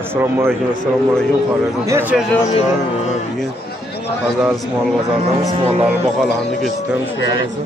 Assalomu alaykum, assalomu alaykum. Xalaykum. Necha javob berdi? Mana bugun Pazar Ismoil bozordamiz. Mollarni baholarni ko'rsatamiz, xudosi.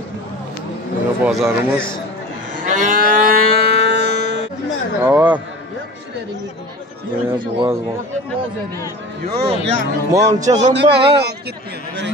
Mana bozorimiz. Ava. Mana boğaz mı? Yo'q, Molchasan bu ha?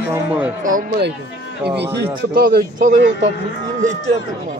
Assalomu alaykum. Assalomu alaykum. İbi hiç tada tada yol tapmış 22 yaptık mı?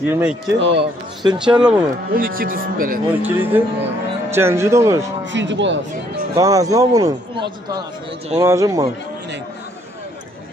22. Aa, Sünçerli bunu. 12 düşüp bere. 12 liydi. Kaçıncı doğmuş? 3. balası. Tanesi ne bunun? 16 tanesi. 10 acım mı? Yine.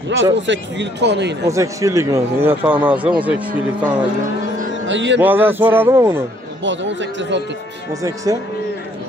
Burası 18 gül tane yine. 18 günlük mü? Yine tanesi 18 günlük. Ha, yirmi- Bazen soradı mı bunu? Bazen 18'e saat tut. 18'e?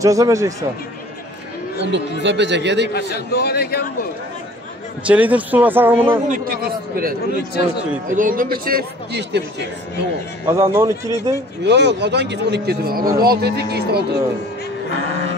Çosa becekse. 19'a becek yedik. Sen doğar eken bu. İçe litre su basan amına. 12 düşüp bere. 12 12 litre. O da ondan bir şey, geçti bir şey. Tamam. Azanda 12 litre. Yok yok, adam git 12 dedi. Adam 6 dedi, geçti 6 dedi.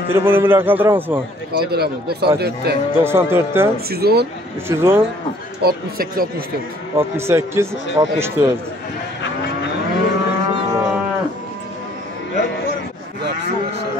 Biri bunu bile kaldıramaz mı? Kaldıramam. 94'te. 94'te 310, 310 68, 64. 68 64.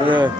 Evet.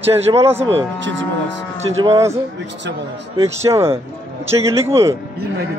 İkinci balası bu. İkinci balası. İkinci balası. İkinci balası. Öküşe mi? İçe günlük bu. 20 günlük.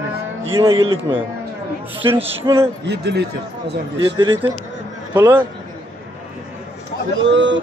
20 günlük mü? Sütün çık bunu. 7 litre. Azam geç. 7 litre. Pılı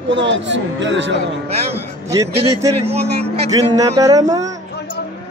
Bu 16 son. Geliş adam. 7 litre günne bereme.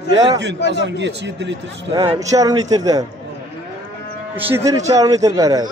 Bir Ya gün azam geç 7 litre sütü. ha 3,5 litreden. 3 litre 3,5 litre verer. 6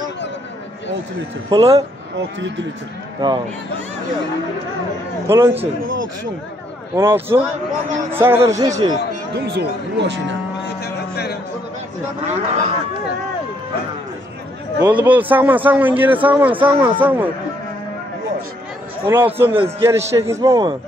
litre. Pılı 6-7 litre. tamam. İçin 16 son. 16 son. Sağdırışın şey. Dumzo. Bu aşina. Boldu bol sağman sağman geri sağman sağman sağman. 16 son dedi. Geliş çekiniz mi ama?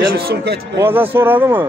Geliş son kaç? Boğaz'a soradı mı?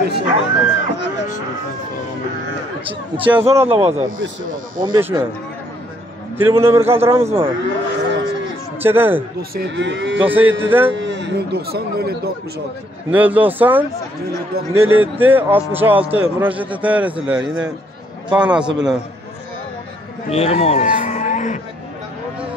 5 son. İçeri soradı da boğaz'a. 5 son. 15 mi? Telefon ömür kaldıramız mı? İçeriden 97 97'den 090 07 66. 090 07 07 66 müracaat edersizler yine tanası bilen. Yerim olur.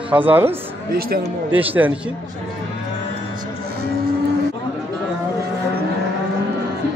Kazarız 5 tane mi oldu? 5 tane 2.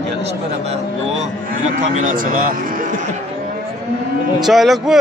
Geliş beraber. Yo, yine kombinatsiyalar. Çaylık bu.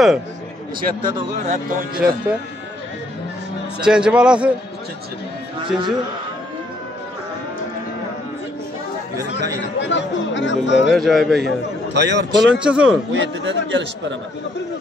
İşette de olur, hep de on güzel. Şefte. İkinci balası. İkinci. İkinci. Bilirler acayip yani. Tayar. Kılınçısın. Bu yedi dedim geliş beraber.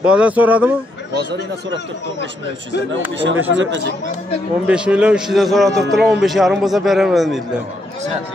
Baza soradı mı? Pazar yine sorattı 15 milyon 300 lira. Ben 15 15 milyon milyon. ödeyecek. 15 milyon 300'e sonra tuttular 15 yarım boza veremem dediler. Sentli.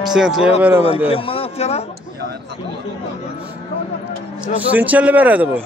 Bir sentliye veremem dediler. Sinçelli veredi bu.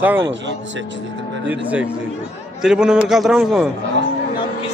Sağ olun. 8 litre 7 8 Telefon numara kaldıramaz mı?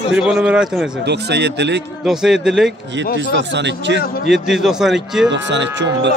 Telefon numara aytınız. 97'lik 97'lik 792 792 92 11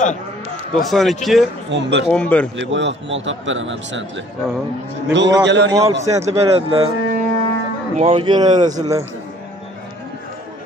92 11. 11. Liboy mal tap veremem sentli. Mal yapma. sentli verediler. Mal göreresiler.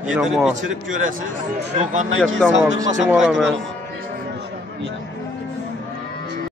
Yine Yedirip mal. içirip görəsiz. Doğandan ki Katta